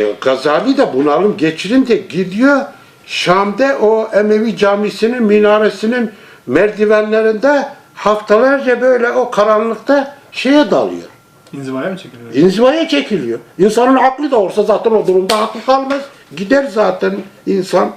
E, Gazali de bunalım geçirince gidiyor Şam'da o Emevi camisinin minaresinin merdivenlerinde haftalarca böyle o karanlıkta şeye dalıyor. İnzivaya mı çekiliyor? İnzivaya çekiliyor. İnsanın aklı da olsa zaten o durumda aklı kalmaz. Gider zaten insan.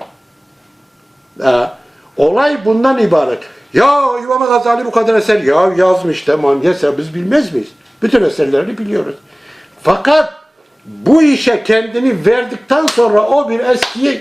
Ee, olay bundan ibaret. Ya İmam Gazali bu kadar eser ya yazmış tamam ya biz bilmez miyiz? Bütün eserlerini biliyoruz. Fakat bu işe kendini verdikten sonra o bir eskiye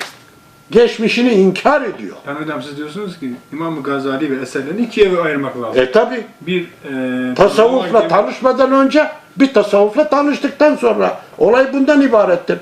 geçmişini inkar ediyor. Yani hocam siz diyorsunuz ki İmam Gazali ve eserlerini ikiye ayırmak lazım. E tabi Bir e, tasavvufla Muhammed- tanışmadan önce bir tasavvufla tanıştıktan sonra olay bundan ibarettir.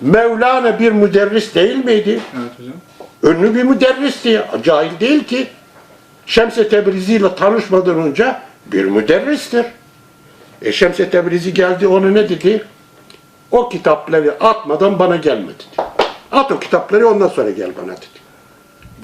Mevlana bir müderris değil miydi? Evet hocam. Ünlü bir müderristi. Cahil değil ki. Şems-i Tebrizi ile tanışmadan önce bir müderristir. E Şems-i Tebrizi geldi ona ne dedi? O kitapları atmadan bana gelme dedi. At o kitapları ondan sonra gel bana dedi.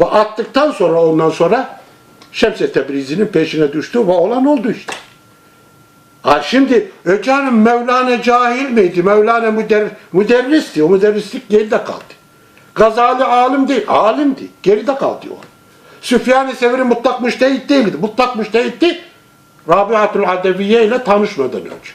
Ve attıktan sonra ondan sonra Şems-i Tebrizi'nin peşine düştü ve olan oldu işte. Ha şimdi canım Mevlana cahil miydi? Mevlana müder, müderristi. O müderrislik geride kaldı. Gazali alim değil. Alimdi. Geride kaldı o. Süfyan-ı Sevri mutlak müştehit değildi. Mutlak müştehitti. Rabiatul Adeviye ile tanışmadan önce.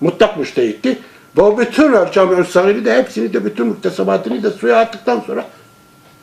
Mutlak müştehitti. Ve o bütün Ercam Ölsagir'i de hepsini de bütün muktesebatını da suya attıktan sonra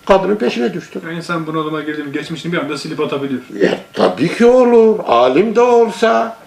kadının peşine düştü. Yani insan bunalıma girdi mi geçmişini bir anda silip atabilir. Ya, tabii ki olur. Alim de olsa.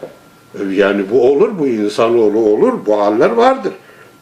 Yani bu olur, bu insanoğlu olur. Bu haller vardır.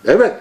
Evet.